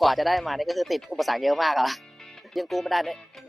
กว่าจะได้มานี่ก็คือติดอุปสรรคเยอะมากครับยังกู้ไม่ได้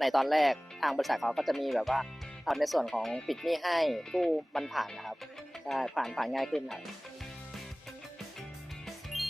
ในตอนแรกทางบริษัทเขาก็จะมีแบบว่าเอาในส่วนของปิดหนี้ให้กู้มันผ่านนะครับใช่ผ่านผ่านง่ายขึ้นครับ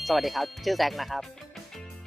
สวัสดีครับ ชื่อแซกนะครับ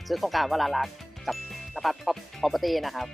ซื้อโครงการวรารักษ์กับนภัทร property นะครับ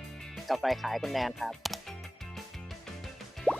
กับไปขายคุณแนนครับ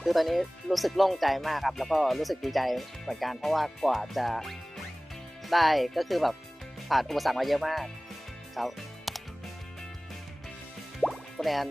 คือตอนนี้รู้สึกโล่งใจมากครับ แล้วก็รู้สึกดีใจเหมือนกันเพราะว่ากว่าจะได้ก็คือแบบผ่านอุปสรรคมาเยอะมาก ครับคุณแนน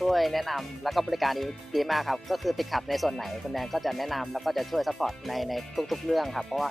ช่วยแนะนำแล้วก็บริการดีดีมากครับ ก็คือติดขัดในส่วนไหนคุณแนนก็จะแนะนำแล้วก็จะช่วยซัพพอร์ตในในทุก ๆ เรื่องครับ เพราะว่า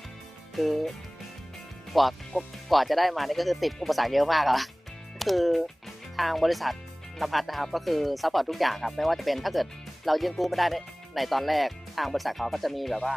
คือกว่ากว่าจะได้มานี่ก็คือติดอุปสรรคเยอะมากครับคือทางบริษัทนภัทรนะครับ ก็คือซัพพอร์ตทุกอย่างครับ ไม่ว่าจะเป็นถ้าเกิดเรายื่นกู้ไม่ได้ในในตอนแรกทางบริษัทเขาก็จะมีแบบว่า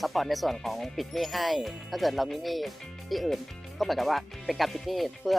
ซัพพอร์ตในส่วนของปิดหนี้ให้ ถ้าเกิดเรามีหนี้ที่อื่น ก็เหมือนกับว่าเป็นการปิดหนี้เพื่อ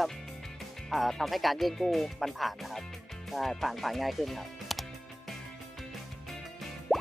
อาทำให้การยื่นกู้มันผ่านนะครับใช่ผ่านผ่านง่ายขึ้นครับ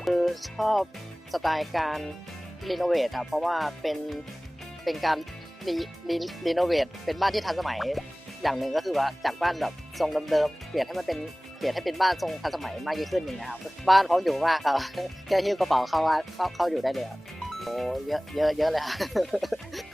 คือชอบสไตล์การรีโนเวทครับเพราะว่าเป็นเป็นการรีรีรีโนเวทเป็นบ้านที่ทันสมัยอย่างหนึ่งก็คือว่าจากบ้านแบบทรงเดิมๆเปลี่ยนให้มันเป็นเปลี่ยนให้เป็นบ้านทรงทันสมัยมากยิ่งขึ้นอย่างเงี้ยครับบ้านพร้อมอยู่มากครับแค่หิ้วกระเป๋าเข้าว่าเข้าเข้าอยู่ได้เลยครับ โอ้เยอะเยอะเยอะเลยครับ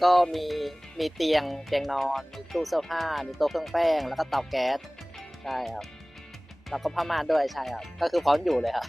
ก็มีมีเตียงเตียงนอน มีตู้เสื้อผ้า มีโต๊ะเครื่องแป้ง แล้วก็เตาแก๊ส ใช่ครับ แล้วก็ผ้าม่านด้วยใช่ครับ ก็คือพร้อมอยู่เลยครับ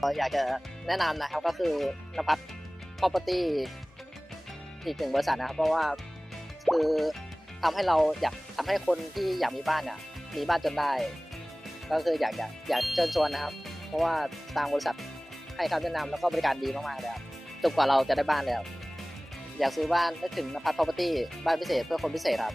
ก็อยากจะแนะนำนะครับก็คือนภัทร property อีกหนึ่งบริษัทนะครับ เพราะว่าคือทำให้เราอยากทำให้คนที่อยากมีบ้านเนี่ยมีบ้านจนได้ ก็คืออยากอยากอยากเชิญชวนนะครับ เพราะว่าทางบริษัท ให้คำแนะนำแล้วก็บริการดีมากๆเลยครับจนกว่าเราจะได้บ้านแล้ว อยากซื้อบ้านนึกถึงนภัทร property บ้านพิเศษเพื่อคนพิเศษครับ